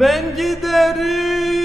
ben giderim.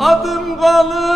Adım kalır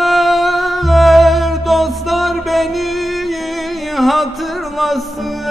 dostlar beni hatırlasın.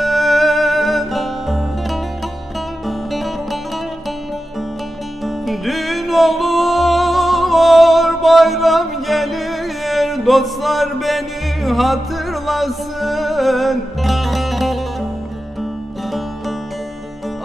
Dün olur bayram gelir dostlar beni hatırlasın.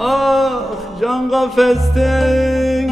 Ah can kafesten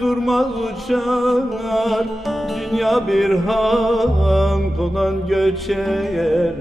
durmaz uçar Dünya bir han dolan göçer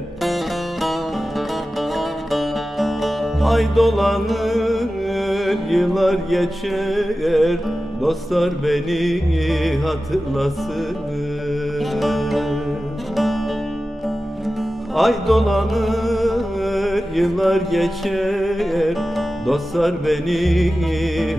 Ay dolanır yıllar geçer. Dostlar beni hatırlasın. Ay dolanır yıllar geçer. Dostlar beni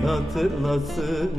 hatırlasın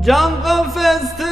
Can kafeste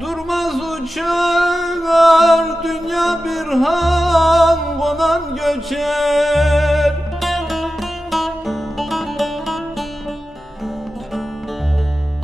durmaz uçar Dünya bir han konan göçer.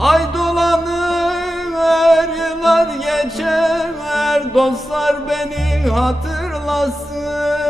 Ay dolanır yıllar geçer Dostlar beni hatırlasın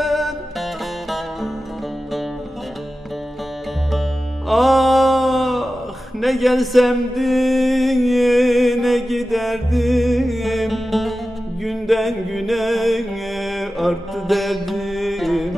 Ah ne gelsemdi ne giderdim. Günden güne arttı derdim.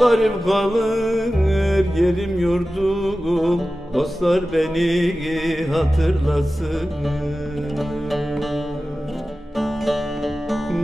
Garip kalır yerim yurdum. Dostlar beni hatırlasın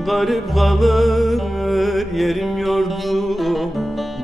Garip kalır yerim yurdum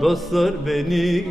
Dostlar beni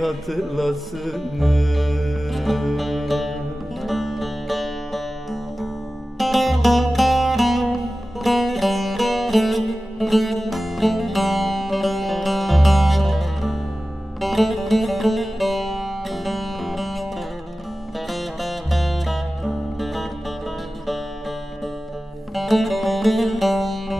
hatırlasın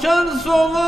Açar solar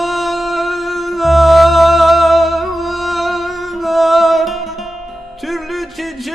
Türlü çiçek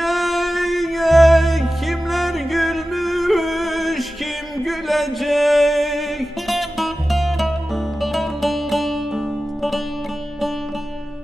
Kimler gülmüş Kim gülecek?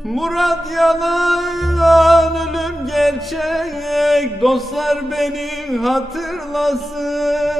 Murat yalan ölüm gerçek Dostlar beni hatırlasın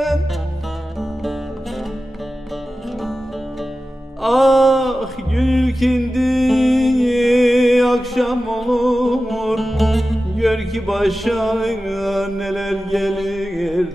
Ah gül ikindi akşam olur. Gör ki başa neler gelir.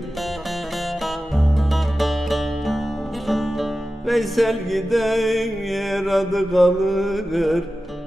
Veysel giden adı kalır.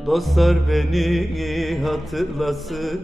Dostlar beni hatırlasın.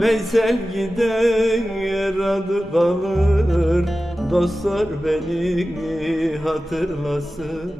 Veysel giden adı kalır Dostlar beni hatırlasın